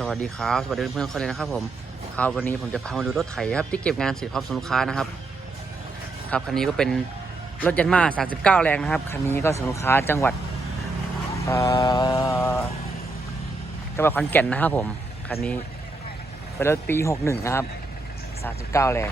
สวัสดีครับ สวัสดีเพื่อนๆคนเลยนะครับผมครับวันนี้ผมจะพามาดูรถไถครับที่เก็บงานเสร็จพร้อมส่งลูกค้านะครับ ครับคันนี้ก็เป็นรถยันมา 39 แรงนะครับคันนี้ก็ส่งลูกค้าจังหวัดจังหวัดขอนแก่นนะครับผมคันนี้เป็นรถปี 61 นะครับ 39 แรง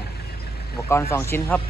อุปกรณ์2ชิ้นครับ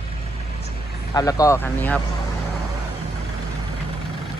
ครับแล้วก็คันนี้ครับ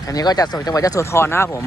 คันนี้ก็จะส่งจังหวัดยโสธรนะครับผม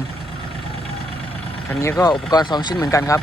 คันนี้ก็อุปกรณ์ 2 ชิ้นเหมือนกันครับ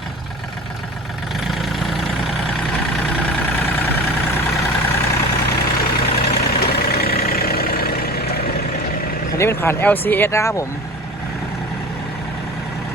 คันนี้เป็นผ่าน LCS นะครับผม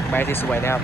ใบที่สวยนะครับ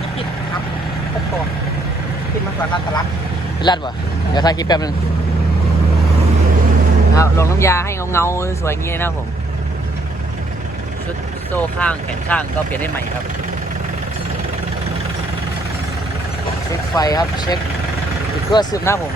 นี่ปิดครับพบตัวปิดมาก่อนรันตลักเป็นรัดวะเดี๋ยวถ่ายคลิปแป๊บนึงครับลงน้ำยาให้เงาเงาๆสวยๆอย่างนี้นะครับผมชุด โซ่ข้างแขนข้างก็เปลี่ยนให้ใหม่ครับ เช็คไฟครับเช็คติดเครื่องซึมนะครับผม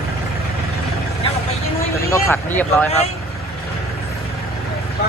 ยังออกไปยังไงตอนนี้ก็ขัดให้เรียบร้อยครับก็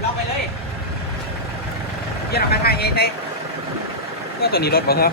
เราไปเลยเยี่ยมกันไทยเองได้ก็ตัวนี้รถบ่ครับ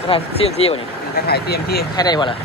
ก็ถ่ายซีมซีวะนี่กันถ่ายเตรียมที่แค่ได้วะล่ะ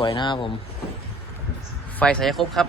วยนะครับผม ไฟใส่ให้ครบครับ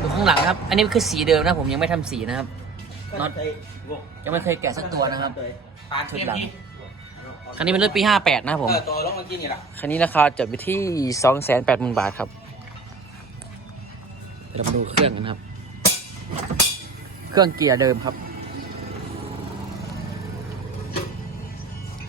ดูข้างหลังครับ อันนี้คือสีเดิมนะผมยังไม่ทำสีนะครับ น็อตยังไม่เคยแกะสักตัวนะครับ ปานเตรียมที่คันนี้เป็นรถปี 58 นะครับผม เออตัวลงเมื่อกี้นี่แหละคันนี้ราคาจบไปที่ 280,000 บาทครับเดี๋ยวเรามาดูเครื่องกันครับ เครื่องเกียร์เดิมครับ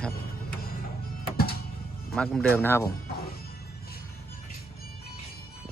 ครับ มาร์กเดิมๆนะครับผมแบ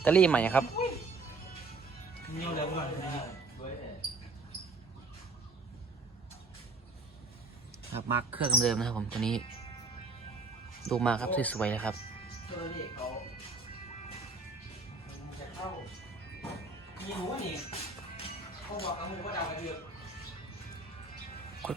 ตอรี่ใหม่ครับนิ้วแล้วก่อนครับมาร์กเครื่องเดิมนะครับผมตัวนี้ ดูมาครับสวยๆเลยครับ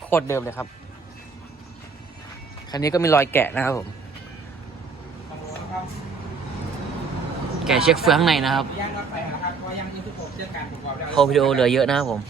โคตรเดิมเลยครับ คันนี้ก็มีรอยแกะนะครับผม เอาหมูนะครับ แกะเช็คเฟืองในนะครับย่างรถไฟนะครับเพราะย่างนี่ทุกคนเรื่องการประกอบแล้วโควิดีโอเหลือเยอะนะครับผม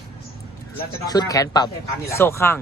ชุดแขนปรับโซ่ข้าง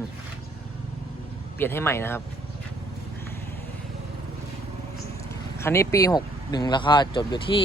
เปลี่ยนให้ใหม่นะครับ คันนี้ปี 61 ราคาจบอยู่ที่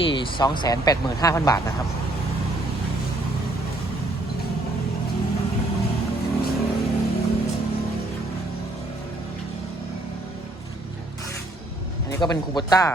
285,000 บาทนะครับอันนี้ก็เป็นคูโบต้า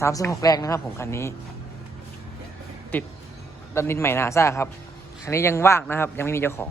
36แรงนะครับผมคันนี้ ติดดันดินใหม่นาซ่าครับ คันนี้ยังว่างนะครับ ยังไม่มีเจ้าของ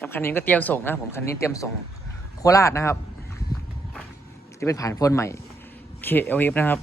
ครับคันนี้ก็เตรียมส่งนะครับผมคันนี้เตรียมส่งโคราชนะครับจะเป็นผ่านโฟนใหม่ KLF นะครับ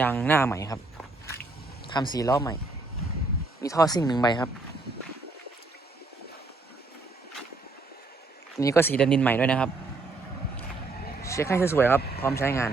ยางหน้าใหม่ครับทำสีล้อใหม่ มีท่อซิ่งหนึ่งใบครับ นี้ก็สีดันดินใหม่ด้วยนะครับ เช็คให้สวยๆครับ พร้อมใช้งาน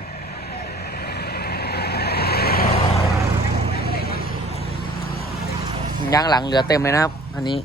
ยางหลังเหลือเต็มเลยนะครับ อันนี้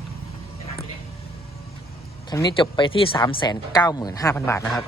คันนี้จบไปที่สามแสนเก้าหมื่นห้าพันบาทนะครับ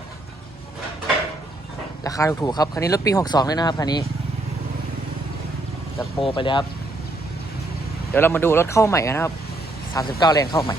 ราคาถูกๆครับ คันนี้รถปีหกสองเลยนะครับ คันนี้จัดโปรไปเลยครับ เดี๋ยวเรามาดูรถเข้าใหม่กันนะครับสามสิบเก้าแรงเข้าใหม่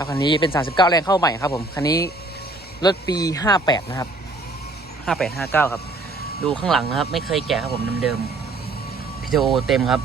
ครับคันนี้เป็น 39 แรงเข้าใหม่ครับผมคันนี้รถปี 58 นะครับ 58 59 ครับ ดูข้างหลังนะครับ ไม่เคยแกะครับผมเดิมๆพีโอเต็มครับ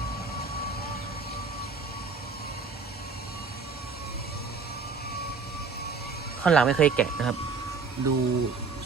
ข้างหลังไม่เคยแกะนะครับ ดู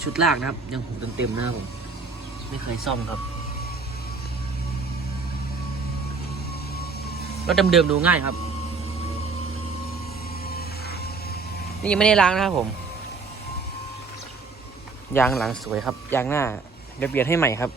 ชุดลากนะครับ ยังหูเต็มๆนะครับผม ไม่เคยซ่อมครับรถเดิมๆดูง่ายครับ นี่ยังไม่ได้ล้างนะครับผม ยางหลังสวยครับ ยางหน้าเดี๋ยวเบียดให้ใหม่ครับ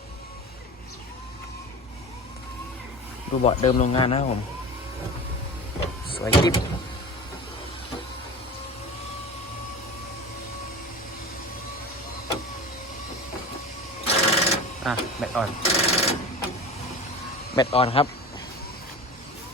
ดูเบาะเดิมโรงงานนะครับผม สวยกิ๊บอะแบตออนแบตออนครับ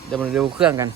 เดี๋ยวมาดูเครื่องกัน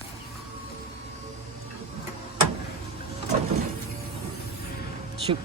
ชุบ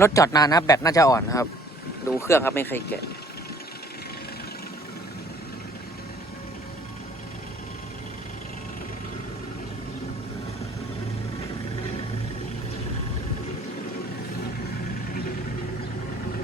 รถจอดนานนะแบตน่าจะอ่อนนะครับ ดูเครื่องครับไม่เคยแกะ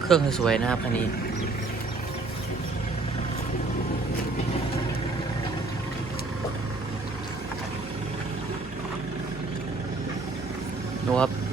เครื่องสวยนะครับคันนี้ดูครับ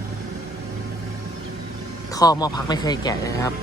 ท่อหม้อพักไม่เคยแกะเลยนะครับ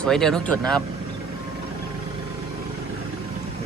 สวยเดิมทุกจุดนะครับ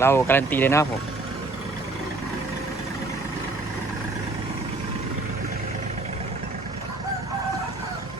เราการันตีเลยนะครับผม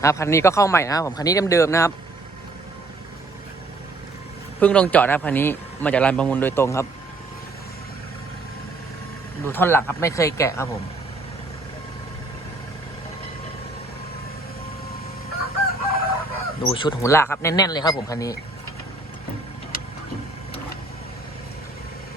นะครับคันนี้ก็เข้าใหม่นะครับผมคันนี้เดิมๆนะครับเพิ่งลงจอดนะครับคันนี้มาจากร้านประมูลโดยตรงครับ ดูท่อนหลังครับไม่เคยแกะครับผม ดูชุดหูลากครับ แน่น ๆ เลยครับผมคันนี้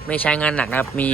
ไม่ใช้งานหนักนะครับ มี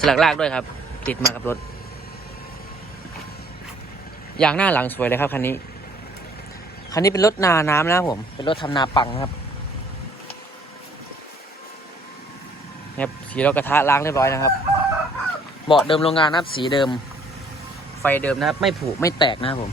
สลักลากด้วยครับ ติดมากับรถยางหน้าหลังสวยเลยครับคันนี้ คันนี้เป็นรถนาน้ำนะผม เป็นรถทำนาปังนะครับครับสีเรากระทะล้างเรียบร้อยนะครับ เบาะเดิมโรงงานนะครับสีเดิม ไฟเดิมนะครับ ไม่ผุไม่แตกนะครับผม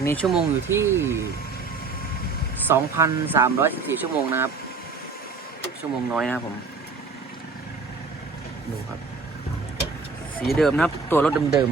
อันนี้ชั่วโมงอยู่ที่ 2,314 ชั่วโมงนะครับ ชั่วโมงน้อยนะครับผม ดูครับ สีเดิมนะครับ ตัวรถเดิม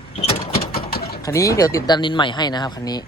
ๆ คันนี้เดี๋ยวติดดันดินใหม่ให้นะครับคันนี้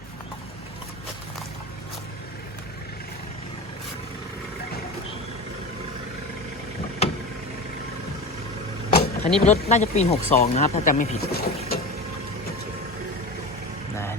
คันนี้เป็นรถน่าจะปี 62 นะครับ ถ้าจำไม่ผิด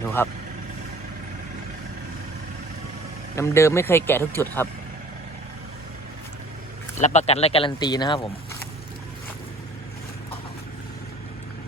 ดูครับเดิมไม่เคยแกะทุกจุดครับ รับประกันและการันตีนะครับผม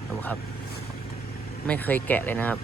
ดูครับ ไม่เคยแกะเลยนะครับ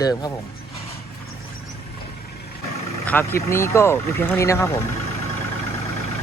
เดิมๆครับผม ครับคลิปนี้ก็มีเพียงเท่านี้นะครับผม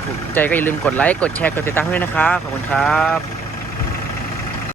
ถูกใจก็อย่าลืมกดไลค์ กดแชร์ กดติดตามด้วยนะครับ ขอบคุณครับ